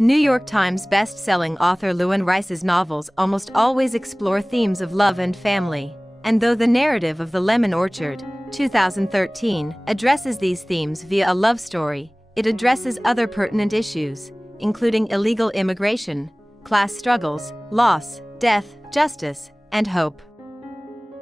New York Times best-selling author Luanne Rice's novels almost always explore themes of love and family. And though the narrative of The Lemon Orchard, 2013, addresses these themes via a love story, it addresses other pertinent issues, including illegal immigration, class struggles, loss, death, justice, and hope.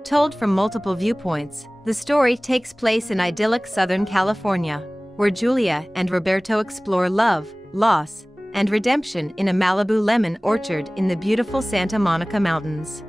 Told from multiple viewpoints, the story takes place in idyllic Southern California, where Julia and Roberto explore love, loss, and redemption in a Malibu lemon orchard in the beautiful Santa Monica Mountains.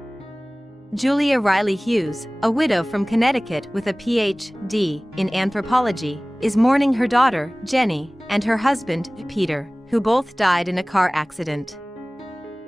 Julia Riley Hughes, a widow from Connecticut with a PhD in anthropology, is mourning her daughter, Jenny, and her husband, Peter, who both died in a car accident.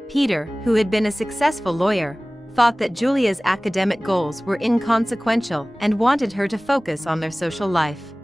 Peter, who had been a successful lawyer, thought that Julia's academic goals were inconsequential and wanted her to focus on their social life.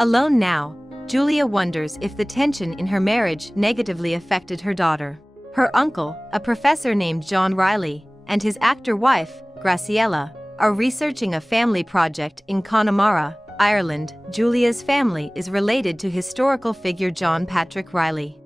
Alone now, Julia wonders if the tension in her marriage negatively affected her daughter. Her uncle, a professor named John Riley, and his actor wife, Graciela, are researching a family project in Connemara, Ireland. Julia's family is related to historical figure John Patrick Riley.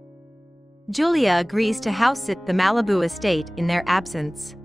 Julia agrees to house sit the Malibu estate in their absence.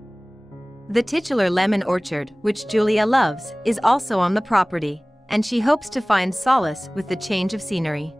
The titular lemon orchard, which Julia loves, is also on the property, and she hopes to find solace with the change of scenery.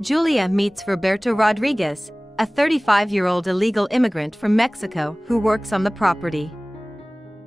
Julia meets Roberto Rodriguez, a 35-year-old illegal immigrant from Mexico who works on the property.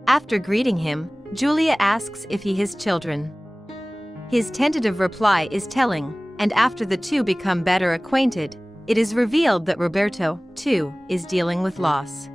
After greeting him, Julia asks if he has children. His tentative reply is telling, and after the two become better acquainted, it is revealed that Roberto, too, is dealing with loss.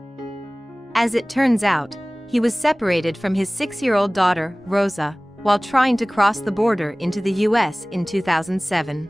As it turns out, he was separated from his six-year-old daughter, Rosa, while trying to cross the border into the US in 2007.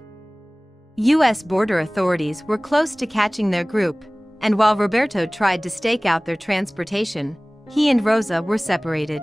US border authorities were close to catching their group, and while Roberto tried to stake out their transportation, he and Rosa were separated.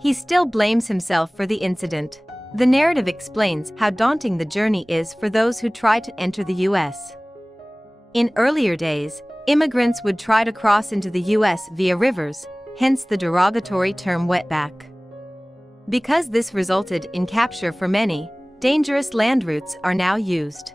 He still blames himself for the incident. The narrative explains how daunting the journey is for those who try to enter the US. In earlier days, immigrants would try to cross into the US via rivers, hence the derogatory term wetback. Because this resulted in capture for many, dangerous land routes are now used.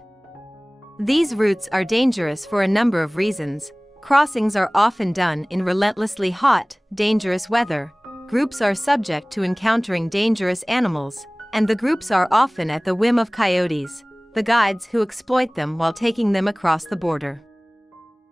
These routes are dangerous for a number of reasons. Crossings are often done in relentlessly hot, dangerous weather. Groups are subject to encountering dangerous animals, and the groups are often at the whim of coyotes, the guides who exploit them while taking them across the border.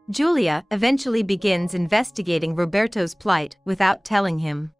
Julia eventually begins investigating Roberto's plight without telling him.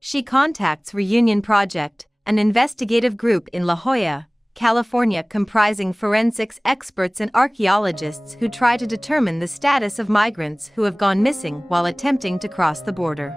She contacts Reunion Project, an investigative group in La Jolla, California comprising forensics experts and archaeologists who try to determine the status of migrants who have gone missing while attempting to cross the border.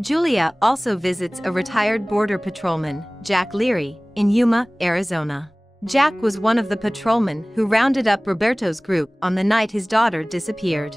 Julia also visits a retired border patrolman, Jack Leary, in Yuma, Arizona. Jack was one of the patrolmen who rounded up Roberto's group on the night his daughter disappeared.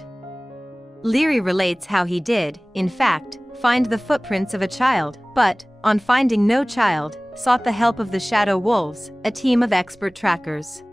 Leary relates how he did, in fact, find the footprints of a child, but, on finding no child, sought the help of the Shadow Wolves, a team of expert trackers.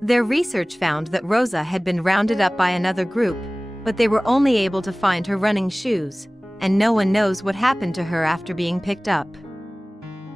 Their research found that Rosa had been rounded up by another group, but they were only able to find her running shoes, and no one knows what happened to her after being picked up.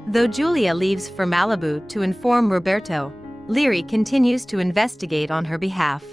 Though Julia leaves for Malibu to inform Roberto, Leary continues to investigate on her behalf.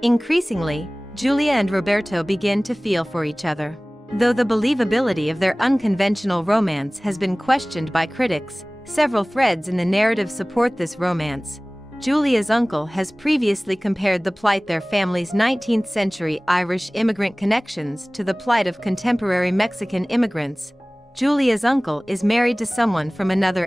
Increasingly, Julia and Roberto begin to feel for each other. Though the believability of their unconventional romance has been questioned by critics, several threads in the narrative support this romance. Julia's uncle has previously compared the plight their family's 19th century Irish immigrant connections to the plight of contemporary Mexican immigrants. Julia's uncle is married to someone from another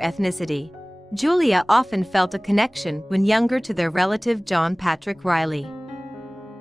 ethnicity. Julia often felt a connection when younger to their relative John Patrick Riley.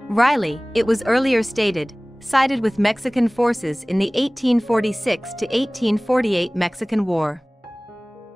Riley, it was earlier stated, sided with Mexican forces in the 1846 to 1848 Mexican War.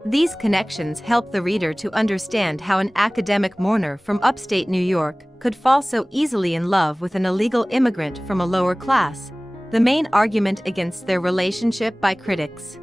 These connections help the reader to understand how an academic mourner from upstate New York could fall so easily in love with an illegal immigrant from a lower class, the main argument against their relationship by critics.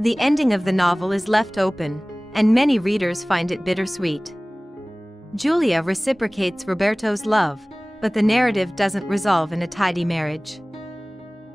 The ending of the novel is left open, and many readers find it bittersweet. Julia reciprocates Roberto's love, but the narrative doesn't resolve in a tidy marriage.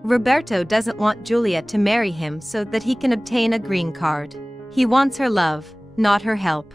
Roberto doesn't want Julia to marry him so that he can obtain a green card. He wants her love, not her help.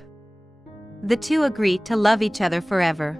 The two agree to love each other forever.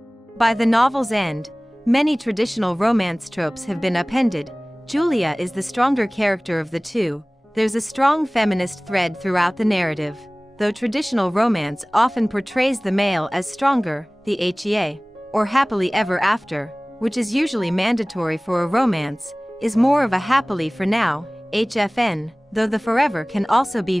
By the novel's end, many traditional romance tropes have been appended. Julia is the stronger character of the two, there's a strong feminist thread throughout the narrative, though traditional romance often portrays the male as stronger, the HEA, or happily ever after, which is usually mandatory for a romance, is more of a happily for now, HFN, though the forever can also be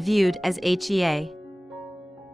viewed as HEA.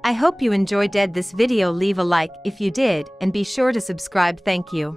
I hope you enjoyed this video leave a like if you did and be sure to subscribe thank you.